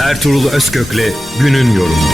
Ertuğrul Özkök'le günün yorumu.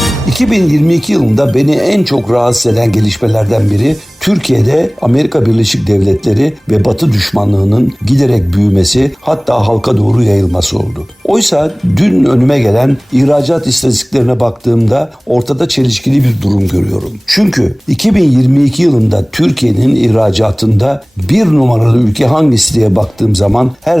2022 yılında beni en çok rahatsız eden gelişmelerden biri Türkiye'de Amerika Birleşik Devletleri ve Batı düşmanlığının giderek büyümesi hatta halka doğru yayılması oldu. Oysa dün önüme gelen ihracat istatistiklerine baktığımda ortada çelişkili bir durum görüyorum. Çünkü 2022 yılında Türkiye'nin ihracatında bir numaralı ülke hangisi diye baktığım zaman her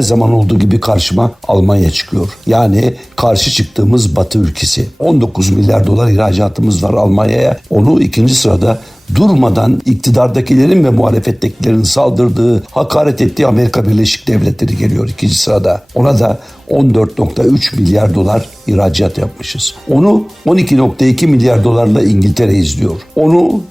zaman olduğu gibi karşıma Almanya çıkıyor. Yani karşı çıktığımız Batı ülkesi. 19 milyar dolar ihracatımız var Almanya'ya. Onu ikinci sırada durmadan iktidardakilerin ve muhalefettekilerin saldırdığı, hakaret ettiği Amerika Birleşik Devletleri geliyor ikinci sırada. Ona da 14.3 milyar dolar ihracat yapmışız. Onu 12.2 milyar dolarla İngiltere izliyor. Onu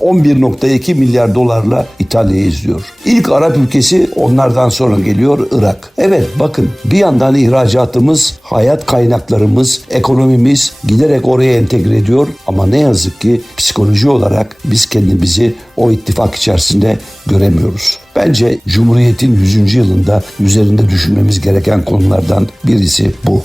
11.2 milyar dolarla İtalya izliyor. İlk Arap ülkesi onlardan sonra geliyor Irak. Evet bakın bir yandan ihracatımız, hayat kaynaklarımız, ekonomimiz giderek oraya entegre ediyor ama ne yazık ki psikoloji olarak biz kendimizi o ittifak içerisinde göremiyoruz. Bence Cumhuriyet'in 100. yılında üzerinde düşünmemiz gereken konulardan birisi bu.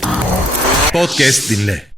Podcast dinle.